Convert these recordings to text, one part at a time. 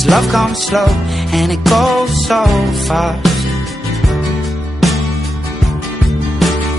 Cause love comes slow and it goes so fast.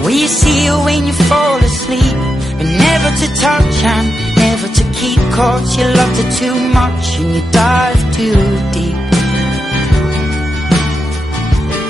Will you see her when you fall asleep But never to touch and never to keep Cause you loved her too much and you dive too deep.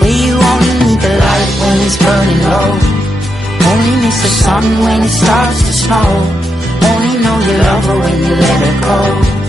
Well you only need the light when it's burning low. Only miss the sun when it starts to snow. Only know you love her when you let her go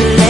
you let